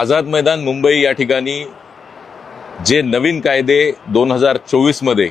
आझाद मैदान मुंबई या ठिकाणी जे नवीन कायदे दोन हजार चोवीसमध्ये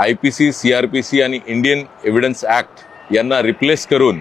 I P C C R P C आणि इंडियन एव्हिडन्स ॲक्ट यांना रिप्लेस करून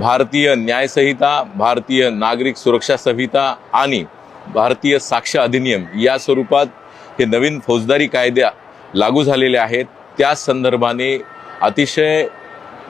भारतीय न्यायसंहिता भारतीय नागरिक सुरक्षा संहिता आणि भारतीय साक्ष अधिनियम या स्वरूपात हे नवीन फौजदारी कायदे लागू झालेले आहेत. त्या संदर्भाने अतिशय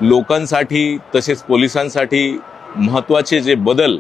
लोकांसाठी तसेच पोलिसांसाठी महत्त्वाचे जे बदल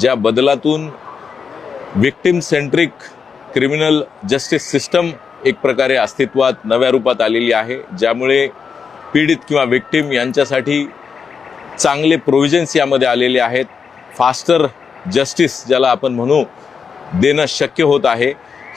ज्या बदलातून victim centric criminal justice system एक प्रकारे अस्तित्वात नव्या रूपात आलेली आहे ज्यामुळे पीडित किंवा विक्टिम यांच्यासाठी चांगले प्रोव्हिजन्स यामध्ये आलेले आहेत. फास्टर जस्टिस ज्याला आपण म्हणू देणं शक्य होत आहे.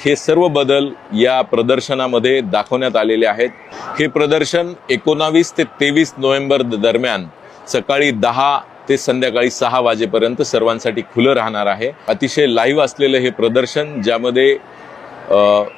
हे सर्व बदल या प्रदर्शनामध्ये दाखवण्यात आलेले आहेत. हे प्रदर्शन एकोणावीस ते तेवीस नोव्हेंबर द- दरम्यान सकाळी दहा ते संध्याकाळी सहा वाजेपर्यंत सर्वांसाठी खुलं राहणार आहे. अतिशय लाईव्ह असलेलं हे प्रदर्शन ज्यामध्ये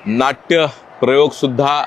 नाट्य प्रयोगसुद्धा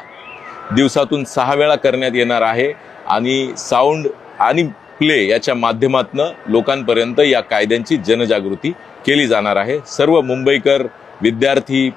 दिवसातून सहा वेळा करण्यात येणार आहे आणि साऊंड आणि प्ले याच्या माध्यमातून लोकांपर्यंत या कायद्यांची जनजागृती केली जाणार आहे. सर्व मुंबईकर विद्यार्थी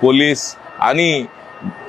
पोलीस आणि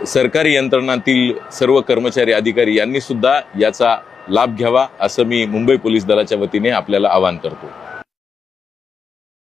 सरकारी यंत्रणातील सर्व कर्मचारी अधिकारी यांनी सुद्धा याचा लाभ घ्यावा असं मी मुंबई पोलीस दलाच्या वतीने आपल्याला आवाहन करतो.